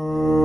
Tenim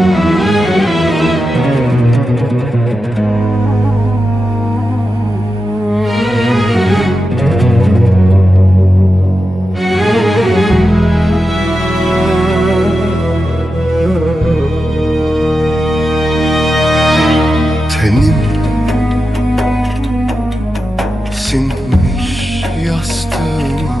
sinmiş yastığıma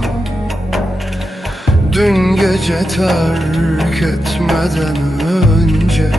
Dün gece terk etmeden önce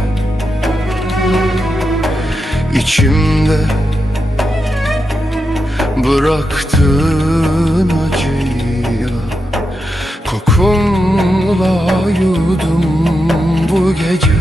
İçimde bıraktığın acıyla Kokunla yudum bu gece.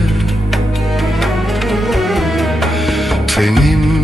Tenim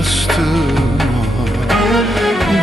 yastığıma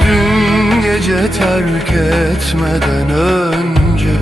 Dün gece terk etmeden önce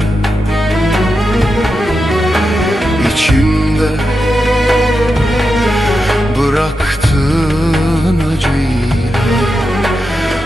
İçimde bıraktığın acıyla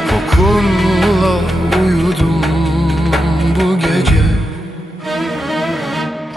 Kokunla uyudum bu gece.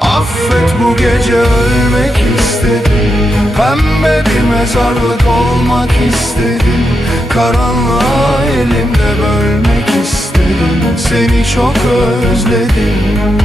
Affet bu gece ölmek istedim Pembe mezarlık olmak istedim. Karanlığa elimde bölmek istedim. Seni çok özledim.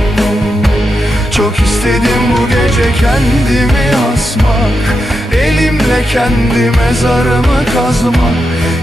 Çok istedim bu gece kendimi asmak. Elimle kendi mezarımı kazmak.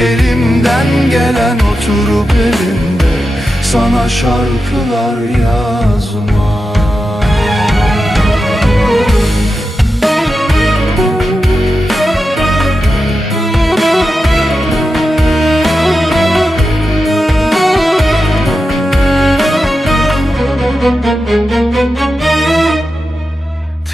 Elimden gelen oturup elimde. Sana şarkılar yazmak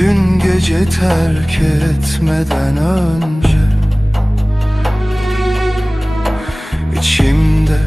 Dün gece terk etmeden önce İçimde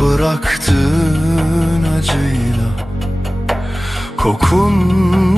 bıraktığın acıyla Kokunla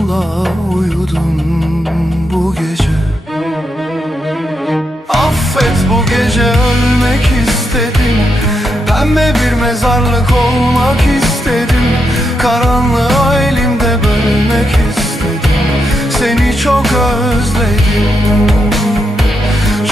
çok özledim.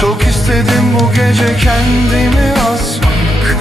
Çok istedim bu gece kendimi asmak.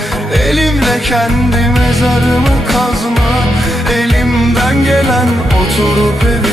Elimle kendi mezarımı kazmak. Elimden gelen oturup evimde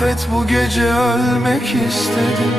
Affet bu gece ölmek istedim.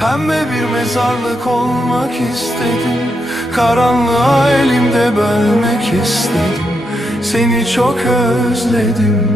Pembe bir mezarlık olmak istedim. Karanlığa elimde bölmek istedim. Seni çok özledim.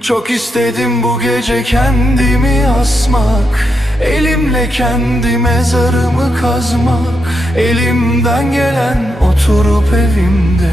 Çok istedim bu gece kendimi asmak. Elimle kendi mezarımı kazmak. Elimden gelen oturup evimde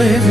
live